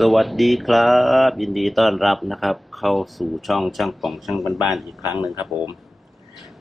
สวัสดีครับ ยินดีต้อนรับนะครับ เข้าสู่ช่องช่างป่องช่างบ้านๆอีกครั้งหนึ่งครับผม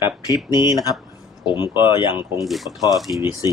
กับคลิปนี้นะครับ ผมก็ยังคงอยู่กับท่อ PVC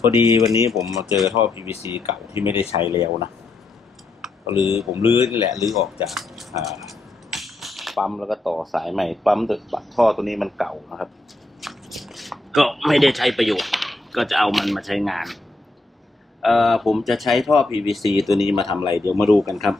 พอดีวันนี้ผมมาเจอท่อ PVC เก่าที่ไม่ได้ใช้แล้วนะก็ลือผมลื้อนี่แหละลื้อออกจากปั๊มแล้วก็ต่อสายใหม่ปั๊มท่อตัวนี้มันเก่านะครับ ก็ไม่ได้ใช้ประโยชน์ ก็จะเอามันมาใช้งาน เอ่อผมจะใช้ท่อ PVC ตัวนี้มาทำอะไร เดี๋ยวมาดูกันครับ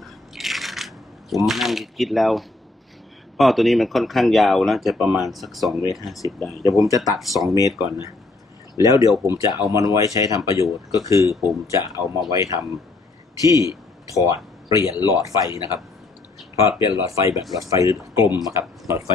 ผมนั่งคิดแล้วท่อตัวนี้มันค่อนข้างยาวนะจะประมาณสักสองเมตรห้าสิบได้ เดี๋ยวผมจะตัดสองเมตรก่อนนะ แล้วเดี๋ยวผมจะเอามันไว้ใช้ทำประโยชน์ ก็คือผมจะเอามาไว้ทำที่ถอดเปลี่ยนหลอดไฟนะครับถอดเปลี่ยนหลอดไฟแบบหลอดไฟกลมอะครับ หลอดไฟ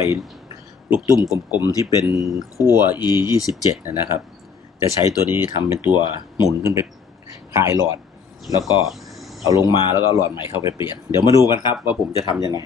ลูกตุ้มกลมๆที่เป็นขั้ว e ยี่สิบเจ็ดนะครับ จะใช้ตัวนี้ทำเป็นตัวหมุนขึ้นไป คลายหลอด แล้วก็เอาลงมาแล้วก็หลอดใหม่เข้าไปเปลี่ยน เดี๋ยวมาดูกันครับ ว่าผมจะทำยังไง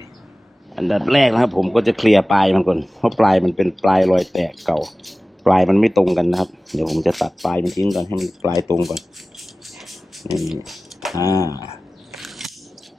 อันดับแรกนะครับ ผมก็จะเคลียร์ปลายมันก่อนเพราะปลายมันเป็นปลายรอยแตกเก่า ปลายมันไม่ตรงกันนะครับ เดี๋ยวผมจะตัดปลายมันทิ้งก่อนให้มันปลายตรงก่อนนี่อ่า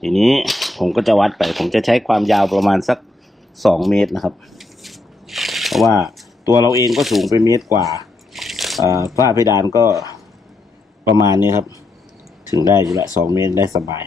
ทีนี้ผมก็จะวัดไป ผมจะใช้ความยาวประมาณสักสองเมตรนะครับ เพราะว่าตัวเราเองก็สูงไปเมตรกว่าอ่าฝ้าเพดานก็ ประมาณนี้ครับ ถึงได้อยู่ละสองเมตรได้สบาย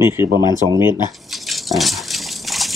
นี่คือประมาณสองเมตรนะอ่า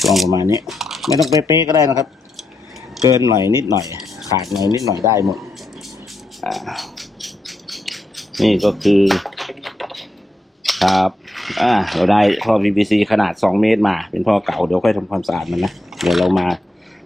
ช่วงประมาณนี้ ไม่ต้องเป๊ะๆก็ได้นะครับ เกินหน่อยนิดหน่อย ขาดหน่อยนิดหน่อยได้หมดอ่านี่ก็คือ ครับอ่าเราได้ท่อ PVC ขนาด2เมตรมา เป็นท่อเก่าเดี๋ยวค่อยทำความสะอาดมันนะเดี๋ยวเรามา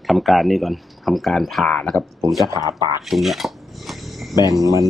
ทำการนี่ก่อนทำการผ่านะครับ ผมจะผ่าปากตรงเนี้ยแบ่งมัน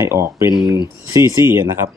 ให้ออกเป็นซี่ๆนะครับ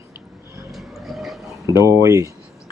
โดย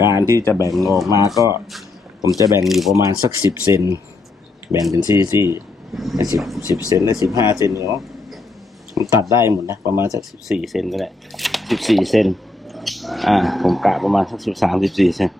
การที่จะแบ่งออกมาก็ ผมจะแบ่งอยู่ประมาณสักสิบเซนแบ่งเป็นซี่ๆสิบสิบเซนได้สิบห้าเซนเนาะผมตัดได้หมดนะประมาณสักสิบสี่เซนก็ได้สิบสี่เซนอ่า ผมกะประมาณสักสิบสามสิบสี่เซน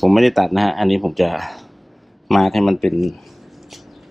ผมไม่ได้ตัดนะฮะอันนี้ผมจะมาให้มันเป็น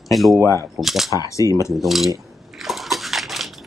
ให้รู้ว่าผมจะผ่าซี่มาถึงตรงนี้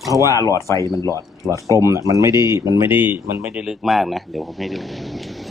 เพราะว่าหลอดไฟมันหลอดหลอดกลมนะมันไม่ได้มันไม่ได้มันไม่ได้ลึกมากนะเดี๋ยวผมให้ดู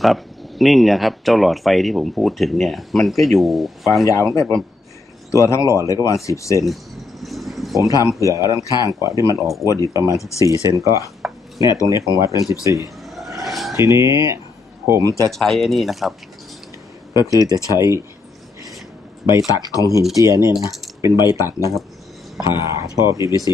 ครับนี่นะครับ เจ้าหลอดไฟที่ผมพูดถึงเนี่ย มันก็อยู่ความยาวมันก็ประมาณตัวทั้งหลอดเลยก็ประมาณสิบเซนผมทำเผื่อด้านข้างกว่าที่มันออกอ้วนอีกประมาณสักสี่เซนก็ เนี่ยตรงนี้ผมวัดเป็นสิบสี่ทีนี้ผมจะใช้ไอ้นี่นะครับ ก็คือจะใช้ใบตัดของหินเจียเนี่ยนะเป็นใบตัดนะครับ ผ่าท่อ PVC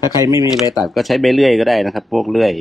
ถ้าใครไม่มีใบตัดก็ใช้ใบเลื่อยก็ได้นะครับ พวกเลื่อย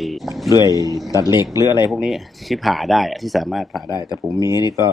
เลื่อยตัดเหล็กหรืออะไรพวกนี้ที่ผ่าได้อะที่สามารถผ่าได้ แต่ผมมีนี่ก็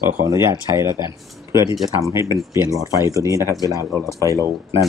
ก็ขออนุญาตใช้แล้วกัน เพื่อที่จะทำให้เป็นเปลี่ยนหลอดไฟตัวนี้นะครับ เวลาเราหลอดไฟเรานั่น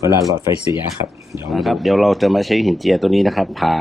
เวลาหลอดไฟเสียครับเดี๋ยวนะครับ เดี๋ยวเราจะมาใช้หินเจียตัวนี้นะครับผ่า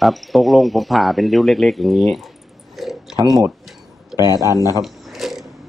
ครับตกลงผมผ่าเป็นริ้วเล็ก ๆ อย่างนี้ ทั้งหมดแปดอันนะครับ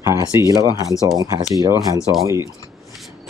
ผ่าสี่แล้วก็หารสองผ่าสี่แล้วก็หารสองอีก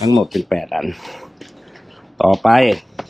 ทั้งหมดเป็นแปดอัน ต่อไป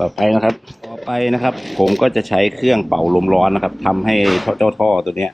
ต่อไปนะครับ ต่อไปนะครับ ผมก็จะใช้เครื่องเป่าลมร้อนนะครับทำให้เจ้าท่อตัวเนี้ย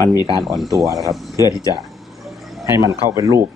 มันมีการอ่อนตัวนะครับ เพื่อที่จะให้มันเข้าเป็นรูป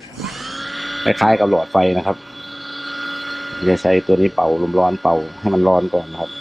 คล้ายๆกับหลอดไฟนะครับ จะใช้ตัวนี้เป่าลมร้อนเป่าให้มันร้อนก่อนนะครับ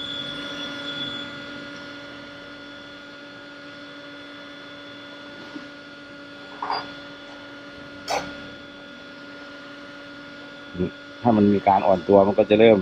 ถ้ามันมีการอ่อนตัวมันก็จะเริ่ม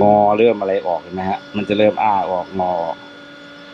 งอเริ่มอะไรออกเห็นไหมฮะ มันจะเริ่มอ้าออกงอ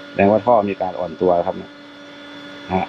แสดงว่าท่อมีการอ่อนตัวครับเนี่ยฮะ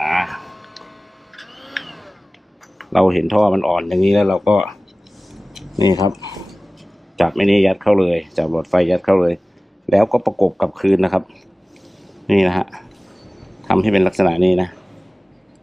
อ่า เราเห็นท่อมันอ่อนอย่างนี้แล้วเราก็ นี่ครับ จับไม่นี่ยัดเข้าเลย จับหลอดไฟยัดเข้าเลย แล้วก็ประกบกับคืนนะครับ นี่นะฮะทำให้เป็นลักษณะนี้นะ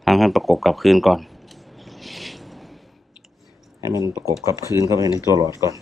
ทำให้มันประกบกับคืนก่อน ให้มันประกบกับคืนเข้าไปในตัวหลอดก่อน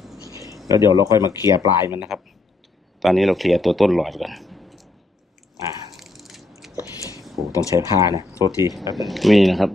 แล้วเดี๋ยวเราค่อยมาเคลียร์ปลายมันนะครับ ตอนนี้เราเคลียร์ตัวต้นหลอดก่อนอ่าโอ้ต้องใช้ผ้านะโทษทีนี่นะครับ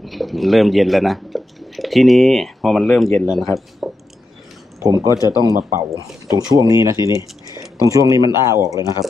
เริ่มเย็นแล้วนะ ทีนี้พอมันเริ่มเย็นแล้วนะครับ ผมก็จะต้องมาเป่าตรงช่วงนี้นะทีนี้ ตรงช่วงนี้มันอ้าออกเลยนะครับ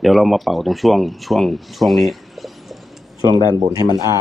เดี๋ยวเรามาเป่าตรงช่วงช่วงช่วงนี้ ช่วงด้านบนให้มันอ้า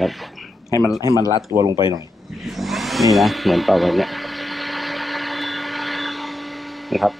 ครับ ให้มันให้มันรัดตัวลงไปหน่อย นี่นะเหมือนเป่าแบบนี้นี่ครับ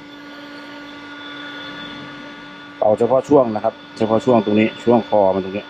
เป่าเฉพาะช่วงนะครับ เฉพาะช่วงตรงนี้ช่วงคอมันตรงนี้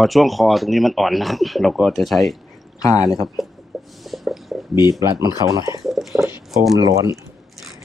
อช่วงคอตรงนี้มันอ่อนนะครับ เราก็จะใช้ผ้านะครับ บีบรัดมันเข้าหน่อยเพราะว่ามันร้อน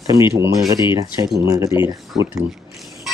ถ้ามีถุงมือก็ดีนะใช้ถุงมือก็ดีนะพูดถึง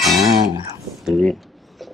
อ่าตรงนี้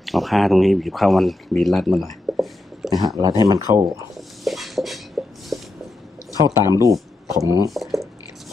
เอาผ้าตรงนี้บีบเข้ามันบีบรัดมันหน่อยนะฮะรัดให้มันเข้า เข้าตามรูปของ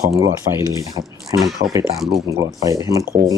ของหลอดไฟเลยนะครับ ให้มันเข้าไปตามรูปของหลอดไฟ ให้มันโค้ง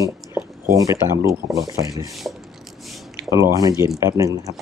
โค้งไปตามรูปของหลอดไฟเลย ก็รอให้มันเย็นแป๊บหนึ่งนะครับ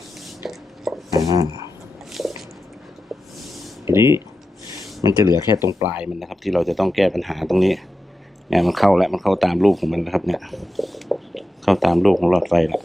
ทีนี้มันจะเหลือแค่ตรงปลายมันนะครับ ที่เราจะต้องแก้ปัญหาตรงนี้เนี่ยมันเข้าแล้วมันเข้าตามรูปของมันนะครับ เนี่ย เข้าตามรูปของหลอดไฟล้ว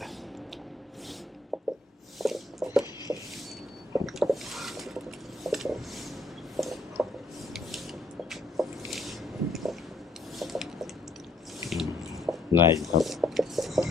ได้ครับ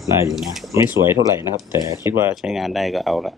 ได้อยู่นะ ไม่สวยเท่าไหร่นะครับ แต่คิดว่าใช้งานได้ก็เอาละ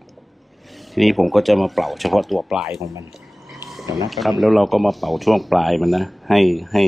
นี้ผมก็จะมาเป่าเฉพาะตัวปลายของมันเดี๋ยวนะครับ แล้วเราก็มาเป่าช่วงปลายมันนะให้ให้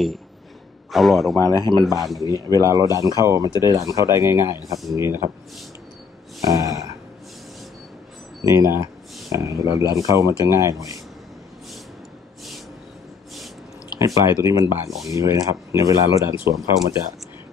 เอาหลอดออกมาแล้วให้มันบานอย่างนี้ เวลาเราดันเข้ามันจะได้ดันเข้าได้ง่าย ๆ นะครับ อย่างนี้นะครับ อ่า นี่นะอ่าเวลาดันเข้ามันจะง่ายหน่อยให้ปลายตัวนี้มันบานออกอย่างนี้เลยนะครับในเวลาเราดันสวมเข้ามันจะ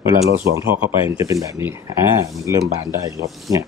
เวลาเราสวมท่อเข้าไปมันจะเป็นแบบนี้ อ่า มันเริ่มบานได้อยู่ครับ เนี่ย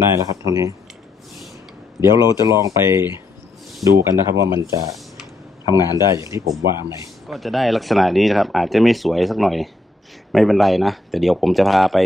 ได้แล้วครับเท่านี้ เดี๋ยวเราจะลองไปดูกันนะครับ ว่ามันจะทำงานได้อย่างที่ผมว่าไหมก็จะได้ลักษณะนี้นะครับ อาจจะไม่สวยสักหน่อย ไม่เป็นไรนะแต่เดี๋ยวผมจะพาไป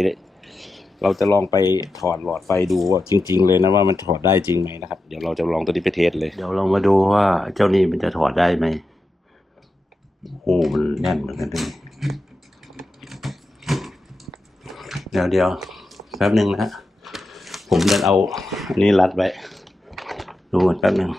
เราจะลองไปถอดหลอดไฟดูว่าจริง ๆ เลยนะว่ามันถอดได้จริงไหมนะครับ เดี๋ยวเราจะลองตัวนี้ไปเทสเลยเดี๋ยวลองมาดูว่าเจ้านี้มันจะถอดได้ไหมโอ้มันแน่นเหมือนกันเลยเดี๋ยวเดี๋ยวแป๊บหนึ่งนะฮะผมจะเอาอันนี้รัดไว้ ดูแป๊บหนึ่ง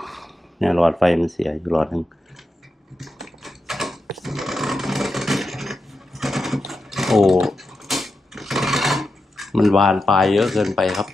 เนี่ยหลอดไฟมันเสียอยู่หลอดนึงโอ้มันวานปลายเยอะเกินไปครับ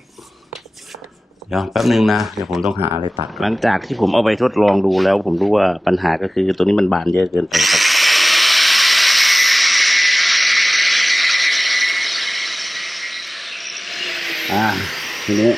เดี๋ยวแป๊บหนึ่งนะ เดี๋ยวผมต้องหาอะไรตัด หลังจากที่ผมเอาไปทดลองดูแล้ว ผมรู้ว่าปัญหาก็คือตัวนี้มันบานเยอะเกินไปครับ อ่าทีนี้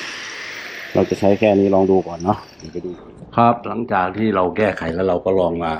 เราจะใช้แค่นี้ลองดูก่อนเนาะเดี๋ยวไปดู ครับหลังจากที่เราแก้ไขแล้วเราก็ลองมา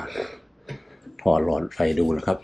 ถอดหลอดไฟดูนะครับ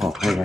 ออกให้ไว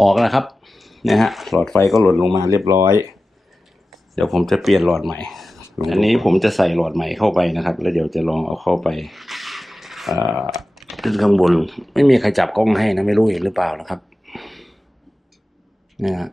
ออกแล้วครับเนี่ยฮะหลอดไฟก็หล่นลงมาเรียบร้อย เดี๋ยวผมจะเปลี่ยนหลอดใหม่อันนี้ผมจะใส่หลอดใหม่เข้าไปนะครับ แล้วเดี๋ยวจะลองเอาเข้าไปเอ่อ ขึ้นข้างบน ไม่มีใครจับกล้องให้นะไม่รู้เห็นหรือเปล่านะครับนี่ฮะ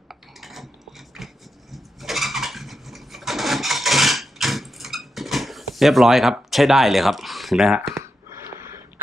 เรียบร้อยครับ ใช้ได้เลยครับเห็นไหมฮะ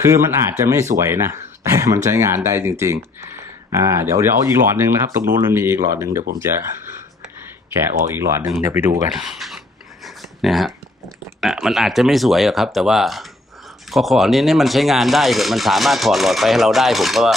คือมันอาจจะไม่สวยนะแต่มันใช้งานได้จริง ๆ อ่า เดี๋ยวเดี๋ยวเอาอีกหลอดหนึ่งนะครับ ตรงนู้นมันมีอีกหลอดหนึ่งเดี๋ยวผมจะแกะออกอีกหลอดหนึ่งเดี๋ยวไปดูกันนี่ฮะอะมันอาจจะไม่สวยอะครับ แต่ว่า ขอขอนี้นี่มันใช้งานได้เกิดมันสามารถถอดหลอดไฟให้เราได้ผมก็ว่า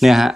เนี่ยฮะ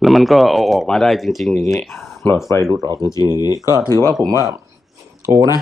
แล้วมันก็เอาออกมาได้จริง ๆ อย่างนี้ หลอดไฟรุดออกจริง ๆ อย่างนี้ ก็ถือว่าผมว่า โอนะ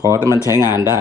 ขอแต่มันใช้งานได้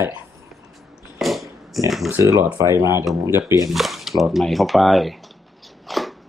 เนี่ยผมซื้อหลอดไฟมาเดี๋ยวผมจะเปลี่ยนหลอดใหม่เข้าไป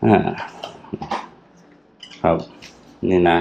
อ่าครับ นี่นะ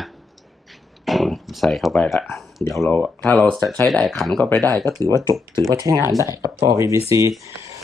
ใส่เข้าไปละเดี๋ยวเราถ้าเราใช้ได้ขันก็ไปได้ ก็ถือว่าจบถือว่าใช้งานได้ครับท่อ PVC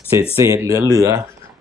เศษเศษเหลือเหลือ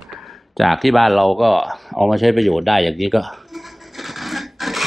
ๆจากที่บ้านเราก็เอามาใช้ประโยชน์ได้อย่างนี้ก็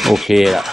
โอเคละ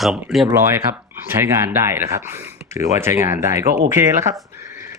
ครับเรียบร้อยครับ ใช้งานได้นะครับ ถือว่าใช้งานได้ก็โอเคแล้วครับ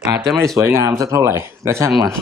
อาจจะไม่สวยงามสักเท่าไหร่ก็ช่างมัน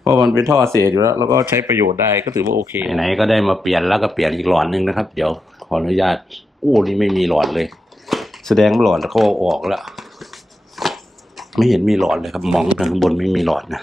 เพราะมันเป็นท่อเศษอยู่แล้ว แล้วก็ใช้ประโยชน์ได้ก็ถือว่าโอเคไหนๆก็ได้มาเปลี่ยนแล้วก็เปลี่ยนอีกหลอดหนึ่งนะครับ เดี๋ยวขออนุญาตโอ้นี่ไม่มีหลอดเลย แสดงว่หลอดเขาเอาออกแล้ว ไม่เห็นมีหลอดเลยครับ มองทางข้างบนไม่มีหลอดนะ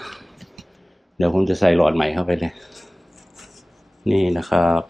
เดี๋ยวผมจะใส่หลอดใหม่เข้าไปเลย นี่นะครับ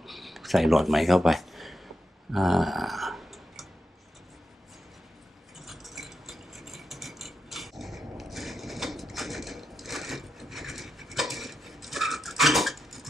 ใส่หลอดใหม่เข้าไป อ่า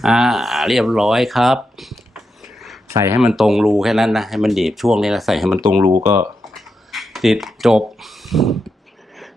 อ่า เรียบร้อยครับ ใส่ให้มันตรงรูแค่นั้นนะ ให้มันดีบช่วงนี้แล้วใส่ให้มันตรงรูก็ ติดจบ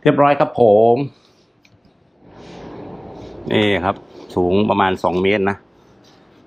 เรียบร้อยครับผมนี่ครับ สูงประมาณสองเมตรนะ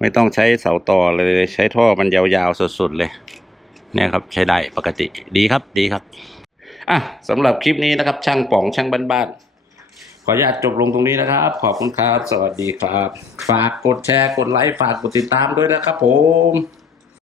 ไม่ต้องใช้เสาต่อเลยใช้ท่อมันยาวๆสุดๆเลยเนี่ยครับใช้ได้ปกติดีครับดีครับอะสำหรับคลิปนี้นะครับ ช่างป่องช่างบ้านๆ ขออนุญาตจบลงตรงนี้นะครับ ขอบคุณครับ สวัสดีครับ ฝากกดแชร์ กดไลค์ ฝากกดติดตามด้วยนะครับผม